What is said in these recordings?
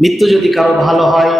মৃত্যু যদি কারও ভালো হয়,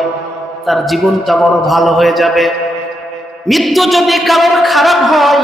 তার জীবনটা বড় ভালো হয়ে যাবে। মৃত্যু যদি কারোর খারাপ হয়,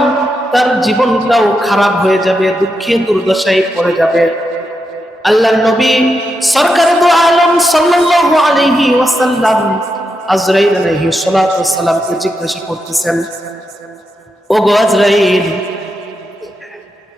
তার জীবনটাও খারাপ হয়ে যাবে, দুঃখে দুর্দশায় পড়ে যাবে। আল্লাহ নবী সরকার দু আলম সাল্লাল্লাহু আলাইহি ওয়াসাল্লাম আজরাইল আলাইহি সালাতু ওয়াসালামকে জিজ্ঞাসা করতেছেন ও গো আজরাইল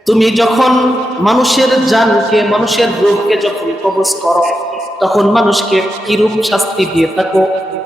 তুমি যখন মানুষের জানকে, মানুষের রূপকে যখন কবজ করো, তখন মানুষকে কিরূপ শাস্তি দিয়ে থাকো?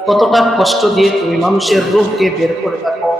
কতটা কষ্ট দিয়ে তুমি মানুষের রূপকে বের করে থাকো?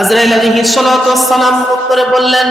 আজরাইল সালাতু ওয়াসসালাম উত্তরে বললেন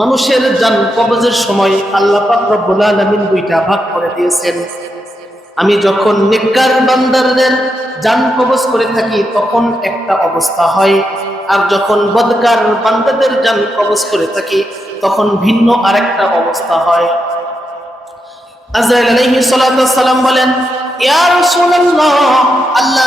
মানুষের জান কবজের সময় আল্লাহ পাক রব্বুল আলামিন দুইটা ভাগ করে দিয়েছেন। আমি যখন নেককার বান্দারদের জান কবজ করে থাকি, তখন একটা অবস্থা হয়। আর যখন বদকার বান্দাদের জান কবজ করে থাকি, তখন ভিন্ন আরেকটা অবস্থা হয়। আল্লাহ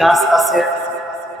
গাছ আছে।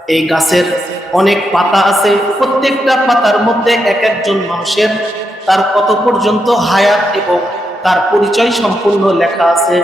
এই গাছের অনেক পাতা আছে। প্রত্যেকটা পাতার মধ্যে এক একজন মানুষের তার কত পর্যন্ত হায়াত এবং তার পরিচয় সম্পূর্ণ লেখা আছে।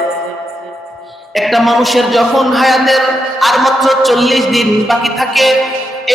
একটা মানুষের যখন হায়াতের আর মাত্র চল্লিশ দিন বাকি থাকে,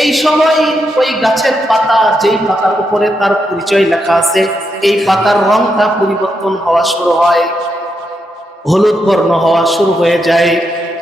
এই সময় ওই গাছের পাতা, যেই পাতার উপরে তার পরিচয় লেখা আছে, এই পাতার রংটা পরিবর্তন হওয়া শুরু হয়, হলুদ বর্ণ হওয়া শুরু হয়ে যায়।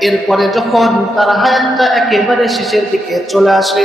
এরপরে যখন তার হায়াতটা একেবারে শেষের দিকে চলে আসে,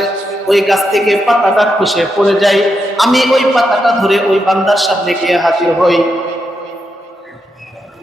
ওই গাছ থেকে পাতাটা খসে পড়ে যায়। আমি ওই পাতাটা ধরে ওই বান্দার সামনে গিয়ে হাজির হই।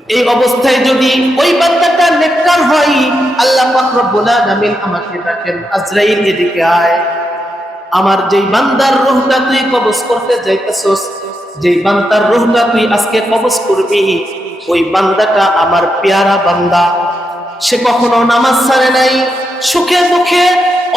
এই অবস্থায় যদি ওই বান্দাটা নেককার হয়, আল্লাহ পাক রব্বুল আলামিন আমাকে ডাকেন, আজরাইল এদিকে আয়। আমার যেই বান্দার রূহটা তুই কবজ করতে যাইতেছস, যেই বান্দার রূহটা তুই আজকে কবজ করবি, ওই বান্দাটা আমার পেয়ারা বান্দা। সে কখনো নামাজ ছাড়ে নাই, সুখে দুঃখে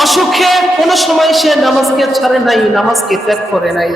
অসুখে কোনো সময় সে নামাজকে ছাড়ে নাই, নামাজকে ত্যাগ করে নাই।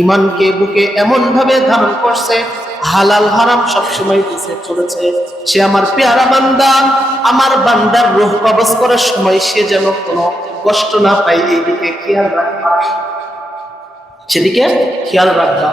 ইমানকে বুকে এমন ভাবে ধারণ করছে হালাল হারাম সবসময় বুঝে চলেছে। সে আমার পেয়ারা বান্দা, আমার বান্দার রূহ কবজ করার সময় সে যেন কোনো কষ্ট না পায়, এইদিকে খেয়াল রাখবা সেদিকে খেয়াল রাখবা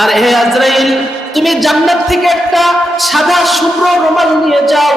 আর হে আজরাইল, তুমি জান্নাত থেকে একটা সাদা শুভ্র রুমাল নিয়ে যাও।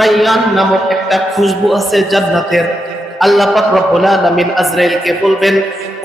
রাইয়ান নামক একটা খুশবু আছে জান্নাতের। আল্লাহ পাক রব্বুল আলামিন আজরাইলকে বলবেন,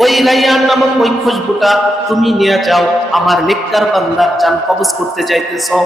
ওই রাইয়ান নামক ওই খুশবুটা তুমি নিয়ে যাও, আমার নেককার বান্দার জান কবজ করতে যাইতেছো।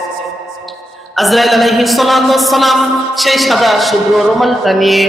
আজরাইল আলাইহিস সালাতু সালাম সেই সাদা শুভ্র রুমালটা নিয়ে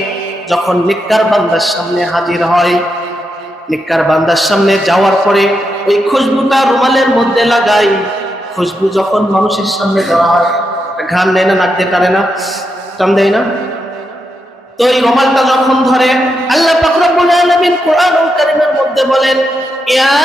যখন নেককার বান্দার সামনে হাজির হয় নিকার বান্দার সামনে যাওয়ার পরে ওই খুশবুটা রুমালের মধ্যে লাগাই, খুশবু যখন মানুষের সামনে ধরা হয় ঘাম দেয় না, নাক দিয়ে টানে না, টান দেয় না? তো এই রুমালটা যখন ধরে আল্লাহ পাক রব্বুল আলামিন কোরআনুল কারীমের মধ্যে বলেন ইয়া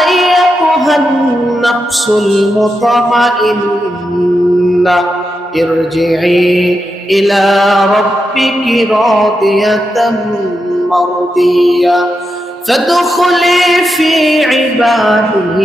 আইয়াতুহান নাফসুল মুতমাইন্না ইরজিই ইলা রাব্বিকি রাদিয়াতাম মারদিয়া فادخلي في عباده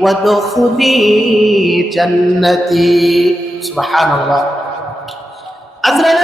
وادخلي جنتي سبحان الله আজরাইল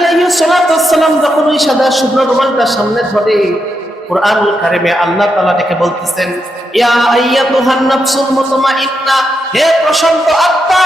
যখন ওই সাদা শুভ্র রুমালটা সামনে ধরে আল্লাহ বলতেছেন হে প্রশান্ত আত্মা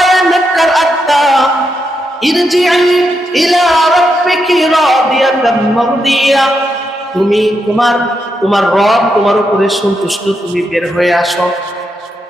তুমি তোমার তোমার রব তোমার উপরে সন্তুষ্ট, তুমি বের হয়ে আসো।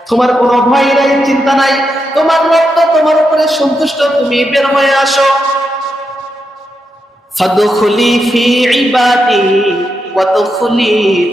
তোমার কোনো ভয় নাই, চিন্তা নাই, তোমার রব তো তোমার উপরে সন্তুষ্ট, তুমি বের হয়ে আসো। ফাদখুলি ফি ইবাদি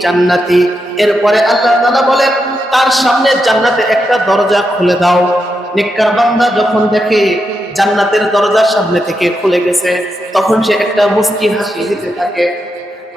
জান্নাতি। এরপরে আল্লাহ তাআলা বলেন, তার সামনে জান্নাতে একটা দরজা খুলে দাও। নেককার বান্দা যখন দেখে জান্নাতের দরজার সামনে থেকে খুলে গেছে, তখন সে একটা মুস্কি হাসি দিতে থাকে।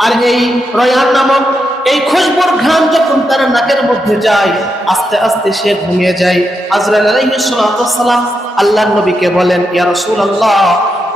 আর এই রয়ান নামক এই খুশবুর ঘ্রাণ যখন তার নাকের মধ্যে যায়, আস্তে আস্তে সে ঘুমিয়ে যায়। আজরাইল আলাইহিস সালাম আল্লাহর নবীকে বলেন, ইয়া রাসূলুল্লাহ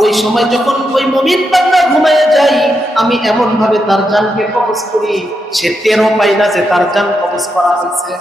ওই সময় যখন ওই মুমিন বান্দা ঘুমিয়ে যায়, আমি এমন ভাবে তার জানকে কবজ করি, সে টেরও পায় না যে তার জান কবজ করা হয়েছে।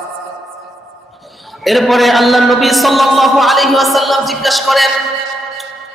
এরপরে আল্লাহ নবী সাল্লাল্লাহু আলাইহি ওয়াসাল্লাম জিজ্ঞাসা করেন,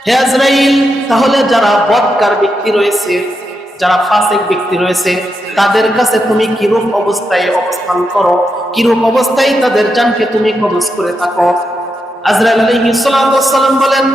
হে আজরাইল, তাহলে যারা বদকার ব্যক্তি রয়েছে, যারা ফাসিক ব্যক্তি রয়েছে, তাদের কাছে তুমি কিরূপ অবস্থায় অবস্থান করো? কিরূপ অবস্থায় তাদের জানকে তুমি কবজ করে থাকো? আজরাইল আলাইহিস ওয়াসসালাম বলেন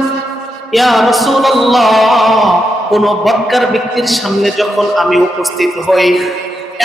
কোন বদকার ব্যক্তির সামনে যখন আমি উপস্থিত হই,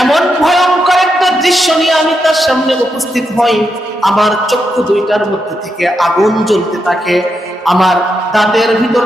এমন ভয়ঙ্কর একটা দৃশ্য নিয়ে আমি তার সামনে উপস্থিত হই, আমার চক্ষু দুইটার মধ্যে থেকে আগুন জ্বলতে থাকে, আমার দাঁতের ভিতর